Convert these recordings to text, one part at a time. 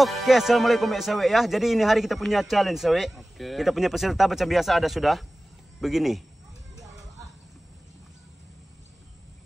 Oke, assalamualaikum ya ya. Jadi ini hari kita punya challenge Sawe. Oke. Kita punya peserta macam biasa ada sudah. Begini.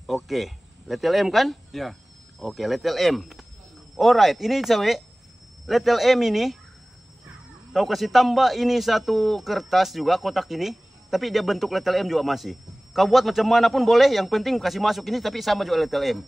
Oke, letel M kan? Ya. Oke, letel M. Alright, ini Sawe. Letel M ini kau kasih tambah ini satu kertas juga kotak ini, tapi dia bentuk letel M juga masih. Kau buat macam mana pun boleh, yang penting kasih masuk ini tapi sama juga letel M.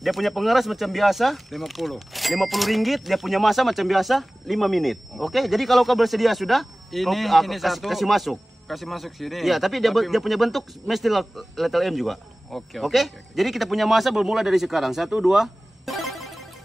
Dia punya pengeras macam biasa, 50. 50 ringgit, dia punya masa macam biasa 5 menit. Oke, jadi kalau kau bersedia sudah, Ini- kau, ah, ini kasih, satu. kasih masuk. Kasih masuk sini. Iya, tapi dia dia punya bentuk mesti letel M juga. Oke, Oke, jadi kita punya masa bermula dari sekarang. Satu, dua,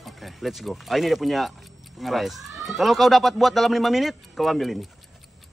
Oke. let's go. Ah, ini dia punya Pengeras. prize. Kalau kau dapat buat dalam 5 menit, kau ambil ini.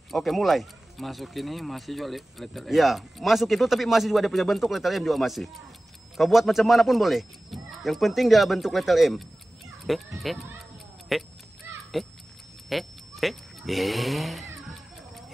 Oke, mulai. Masuk ini masih jual letter M. Iya, masuk itu tapi masih juga dia punya bentuk letel M juga masih. Kau buat macam mana pun boleh. Yang penting dia bentuk letel M. Eh, eh, eh, eh, eh, eh,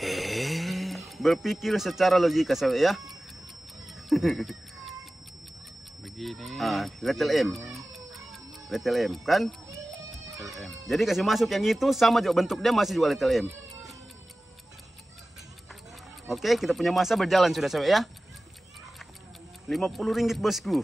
eh. Berpikir secara logika saya ya. Begini. Ah, letter M. Letel M kan? Letter M. Jadi kasih masuk yang itu sama juga bentuk dia masih juga letel M. Oke, kita punya masa berjalan sudah sampai ya. 50 ringgit bosku.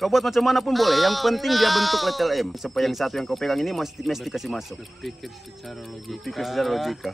Kau buat macam mana pun boleh. Yang penting dia bentuk letel M. Supaya yang satu yang kau pegang ini mesti mesti kasih masuk. berpikir secara logika. Pikir secara logika.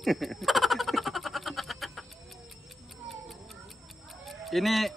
Ini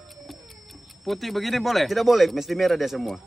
putih begini boleh? Tidak boleh, mesti merah dia semua.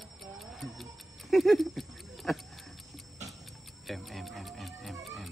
M M M M M M.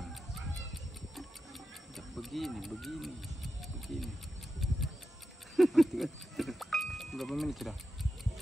M. Begini, begini. Mati? Berapa menit sudah?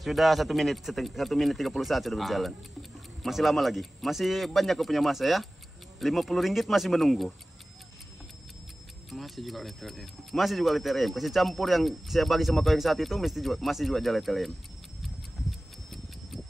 Sudah satu menit, satu menit 30 saat sudah berjalan. Masih lama lagi. Masih banyak kau punya masa ya. 50 ringgit masih menunggu. Masih juga letter M. Masih juga letter M. Kasih campur yang saya bagi sama kau yang satu itu mesti juga masih juga ada letter M.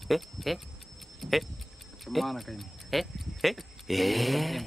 Eh, eh, eh, Ke mana kah ini? eh, eh, eh.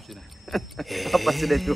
Apa sudah itu?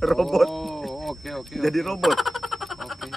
robot. Oh, oke oke. Jadi oke. robot. Oke.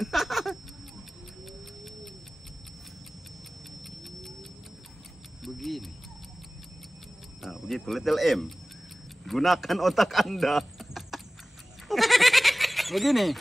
Begini. Nah, begitu letter M. Gunakan otak Anda. Begini.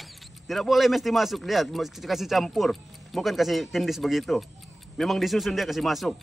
Tidak boleh mesti masuk mesti kasih campur. Bukan kasih tindis begitu. Memang disusun dia kasih masuk.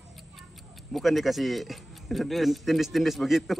Bukan dikasih Tindis. tindis-tindis begitu.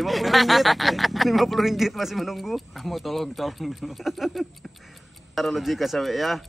50 ringgit. 50 ringgit masih menunggu. Kamu tolong tolong dulu. Cara logika sampai ya.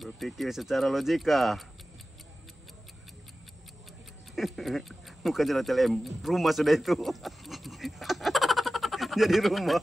Berpikir secara logika. Bukan jalan TLM, rumah sudah itu. Jadi rumah.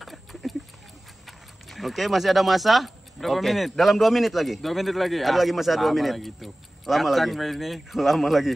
Oke, masih ada masa? Berapa Oke, menit? Dalam dua menit lagi. Dua menit lagi. Ada lagi masa dua menit. Lagi tuh. Lama Kacang lagi. ini. Lama lagi.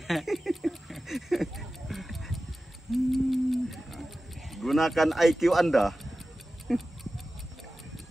Gunakan IQ Anda.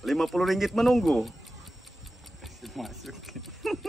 50 ringgit menunggu. Masuk.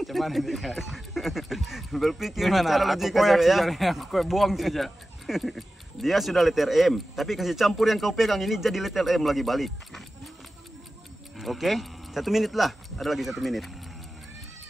Cuman ini kan. Berpikir Gimana? secara Aku logika koyak saya ya. saja. Aku koyak buang saja. Dia sudah letter M, tapi kasih campur yang kau pegang ini jadi letter M lagi balik. Oke, satu menit lah. Ada lagi satu menit.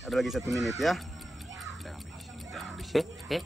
Ada lagi satu menit ya. Eh, eh,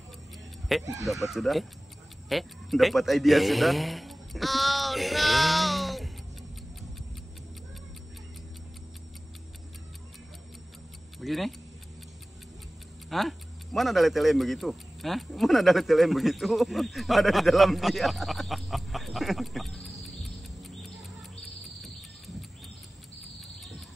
eh, Dapat sudah. Eh, eh, Dapat idea eh. sudah. Begini? Hah? Mana ada letter M begitu? Hah? Mana ada letter M begitu? ada di dalam dia.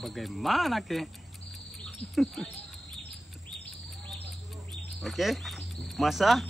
Bagaimana ke? Oke. Masa?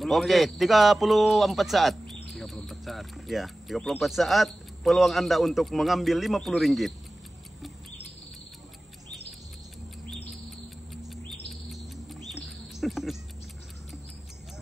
Belum Oke, 34 saat. 34 saat. Ya, 34 saat peluang Anda untuk mengambil 50 ringgit.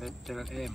Letter M.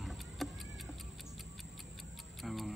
Memang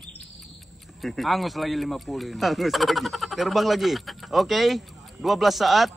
Angus lagi 50 ini. Hangus lagi. Terbang lagi. Oke. 12 saat.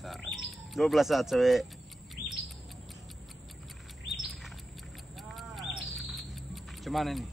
Saat. 12 saat cewek. Cuman ini.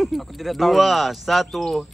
Aku tidak tahu. Dua, satu.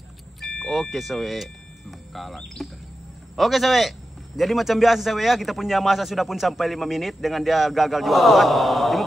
Oke, Sawe. Hmm, kalah kita. Oke, Sawe. Jadi macam biasa Sawe ya, kita punya masa sudah pun sampai 5 menit dengan dia gagal juga buat.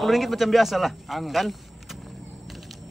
50 ringgit macam biasa lah. Angus. Kan?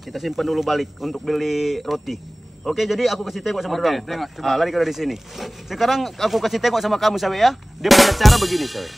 Kita simpan dulu balik untuk beli roti. Oke, jadi aku kasih tengok sama Oke, dorang. tengok, coba. Ah, lari kau dari sini. Sekarang aku kasih tengok sama kamu Sawe ya. Dia punya cara begini Sawe.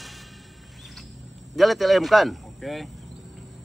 Dia let LM kan? Oke.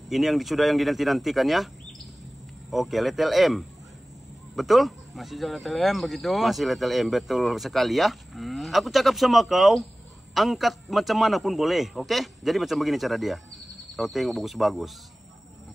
Ini yang sudah yang dinanti-nantikan ya. Oke, let LM. Betul? Masih jalan TLM begitu. Masih let LM, betul sekali ya. Hmm. Aku cakap sama kau, angkat macam mana pun boleh, oke? Jadi macam begini cara dia. Kau tengok bagus-bagus.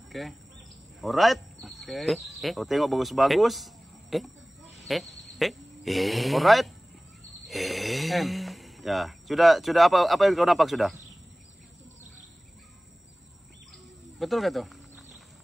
Oke. Alright? Oke. Eh, eh, Kau tengok bagus-bagus. eh, eh, eh. Alright? M. Ya, sudah sudah apa apa yang kau nampak sudah? Betul gak tuh?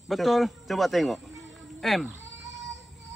Betul. Coba tengok. M.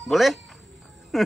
Boleh?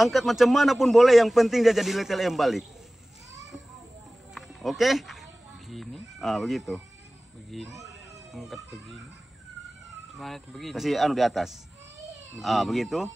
Angkat macam mana pun boleh, yang penting dia jadi let LM balik. Oke? Begini, Ah, begitu. begini. Angkat begini. Cuman itu begini. Kasih anu di atas. Ah, begitu.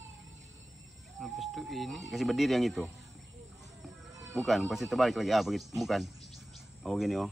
Habis itu ini. Kasih berdiri yang itu. Bukan, pasti terbalik lagi. Ah, begitu. Bukan. Oh, gini oh.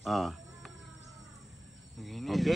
Ah, Oke.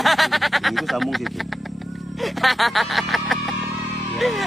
Begitu sambung situ.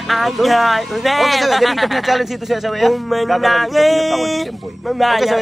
Ajay, Oke, Sawe, jadi kita punya challenge itu saya Sawe ya. Sempoy. Oke, membayar